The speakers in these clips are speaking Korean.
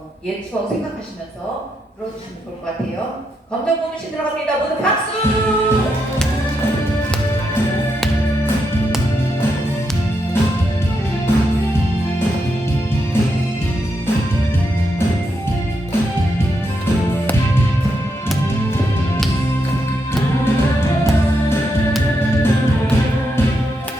어, 옛 추억 생각하시면서 불러주시면 좋을 것 같아요. 검정 고무신 들어갑니다. 모두 박수!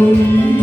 어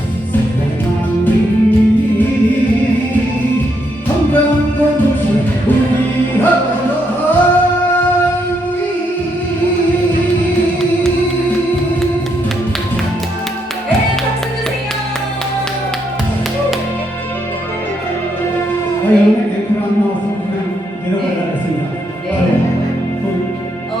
아, 여기 댓글 안 나와서 그냥 내려가라 했습니다. 네. 어,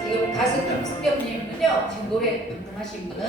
지금 가수 김승겸님은요, 지금 노래 방송하신 분은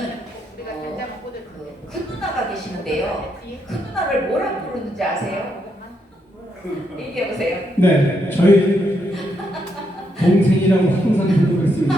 우리가 어, 그, 큰 누나가 계시는데요. 큰 누나를 뭐라고 부르는지 아세요? 얘기해 보세요. 네, 저희 동생이라고 항상 부르고 있습니다.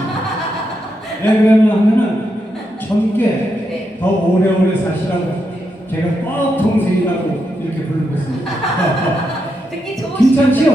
왜 그러냐 하면은 젊게 네. 더 오래오래 사시라고 제가 꼭 동생이라고 이렇게 부르고 있습니다. 듣기 좋으시죠? 괜찮지요?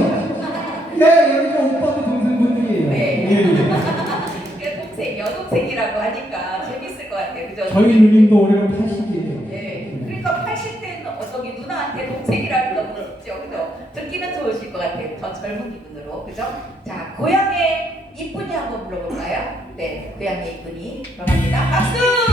네, 여기가 오빠도 동생분들이에요. 네. 예, 예. 동생, 여동생이라고 하니까 재밌을 것 같아요. 그죠? 저희 누님도 올해가 80이에요. 네. 그러니까 80대는 어, 저기 누나한테 동생이라는 거 그렇죠. 그죠? 듣기는 좋으실 것 같아요. 더 젊은 기분으로. 그죠? 자, 고향의 이쁜이 한번 불러볼까요? 네. 고향의 이쁜이. 들어갑니다. 박수!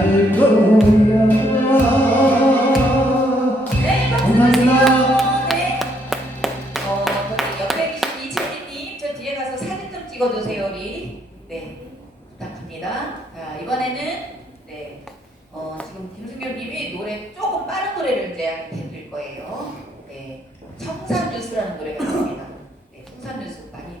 김승현님이 노래 조금 빠른 노래를 이제 해드릴 거예요. 네, 청산뉴스라는 노래가 있습니다. 네, 청산뉴스 많이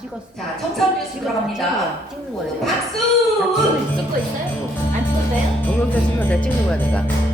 찍었어. 자, 청산뉴스 들어갑니다. 찍는 거예요. 박수! 찍고 있어요? 안 찍었어요? 동영상 찍는 거 찍는 거야 내가.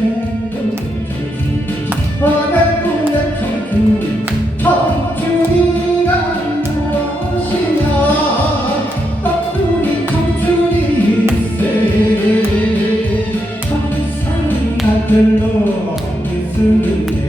같은 너 있으면